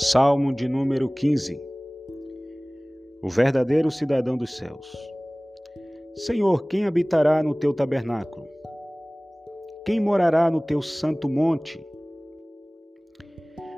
Salmo de número 15 O verdadeiro cidadão dos céus. Senhor, quem habitará no teu tabernáculo? Quem morará no teu santo monte?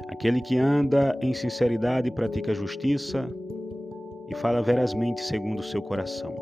Aquele que anda em sinceridade e pratica justiça e fala verazmente segundo o seu coração.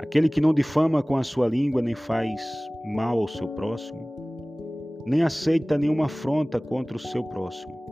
Aquele que não difama com a sua língua nem faz mal ao seu próximo, nem aceita nenhuma afronta contra o seu próximo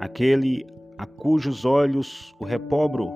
aquele a cujos olhos o repobro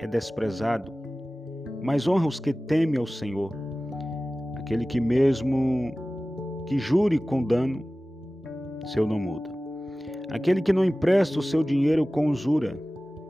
é desprezado, mas honra os que temem ao Senhor, aquele que mesmo que jure com dano, seu não muda. Aquele que não empresta o seu dinheiro com usura,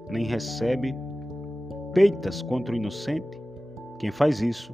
nem recebe peitas contra o inocente, quem faz isso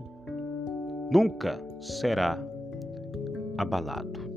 nunca será abalado.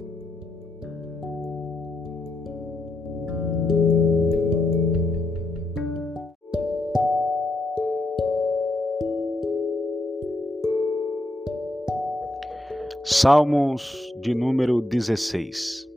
Salmos de número 16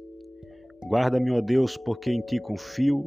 Guarda-me, ó Deus, porque em ti confio.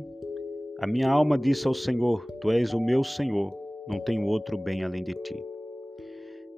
A minha alma disse ao Senhor: Tu és o meu Senhor, não tenho outro bem além de ti.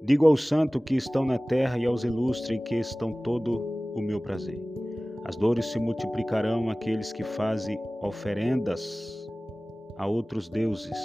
Digo aos santos que estão na terra e aos ilustres que estão todo o meu prazer. As dores se multiplicarão àqueles que fazem oferendas a outros deuses.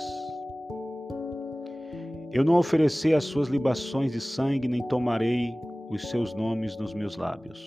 Eu não oferecerei as suas libações de sangue, nem tomarei os seus nomes nos meus lábios.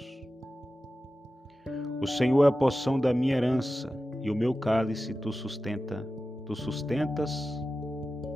O Senhor é a porção da minha herança e o meu cálice tu sustenta, tu sustentas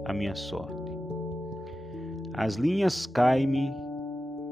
a minha sorte. As linhas caem-me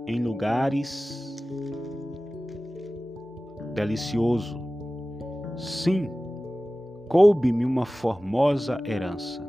em lugares delicioso. Sim, coube-me uma formosa herança.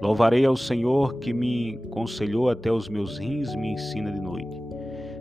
Louvarei ao Senhor que me conselhou até os meus rins me ensina de noite.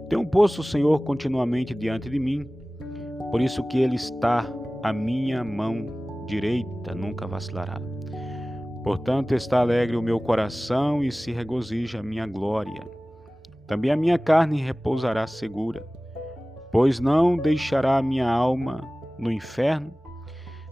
Tenho posto o Senhor continuamente diante de mim, por isso que Ele está à minha mão direita, nunca vacilará. Portanto, está alegre o meu coração e se regozija a minha glória. Também a minha carne repousará segura, pois não deixará a minha alma no inferno,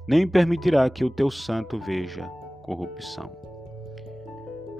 nem permitirá que o teu santo veja corrupção.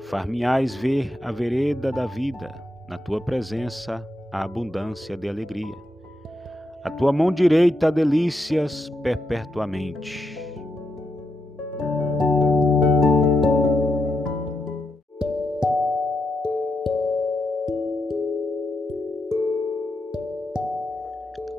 Far-me-ás ver a vereda da vida, na tua presença a abundância de alegria. A tua mão direita delícias perpetuamente.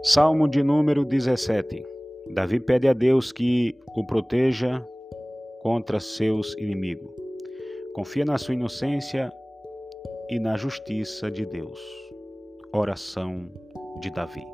Salmo de número 17. Davi pede a Deus que o proteja contra seus inimigos. Confia na sua inocência e na justiça de Deus. Oração de Davi.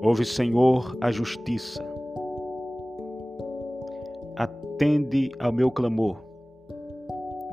Ouve, Senhor, a justiça. Atende ao meu clamor.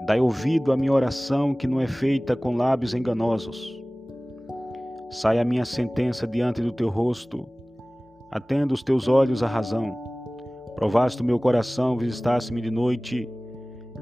Dai ouvido à minha oração que não é feita com lábios enganosos. Sai a minha sentença diante do teu rosto. Atenda os teus olhos à razão. Provaste o meu coração, visitaste-me de noite,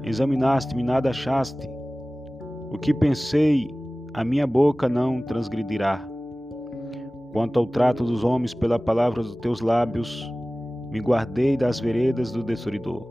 examinaste-me, nada achaste. O que pensei a minha boca não transgredirá. Quanto ao trato dos homens pela palavra dos teus lábios, me guardei das veredas do destruidor.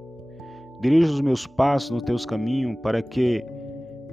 Dirijo os meus passos nos teus caminhos, para que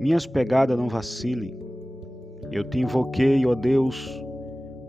minhas pegadas não vacilem. Eu te invoquei, ó Deus,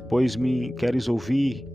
pois me queres ouvir.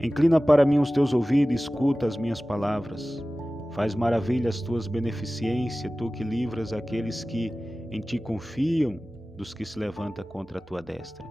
Inclina para mim os teus ouvidos e escuta as minhas palavras. Faz maravilhas as tuas beneficências, tu que livras aqueles que em ti confiam dos que se levanta contra a tua destra.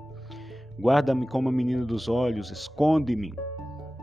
Guarda-me como a menina dos olhos, esconde-me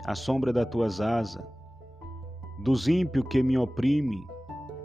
à sombra das tuas asas, dos ímpios que me oprime,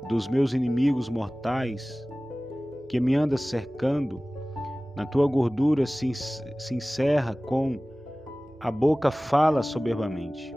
dos meus inimigos mortais, que me anda cercando, na tua gordura se, se encerra com a boca fala soberbamente.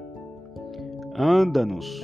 Anda-nos,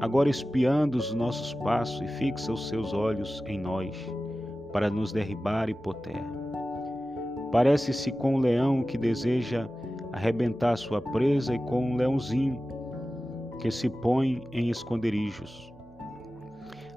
agora espiando os nossos passos e fixa os seus olhos em nós para nos derribar e por terra. Parece-se com um leão que deseja arrebentar sua presa e com um leãozinho que se põe em esconderijos.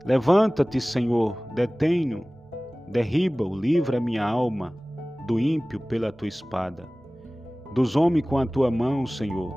Levanta-te, Senhor, detém-no, derriba-o, livra a minha alma do ímpio pela tua espada, dos homens com a tua mão, Senhor.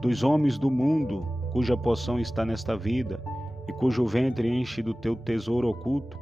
dos homens do mundo, cuja poção está nesta vida e cujo ventre enche do teu tesouro oculto.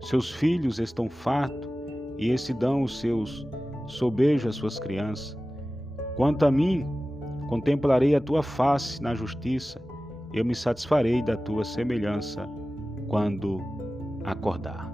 Seus filhos estão fartos e esse dão os seus sobejos às suas crianças. Quanto a mim, contemplarei a tua face na justiça, eu me satisfarei da tua semelhança quando acordar.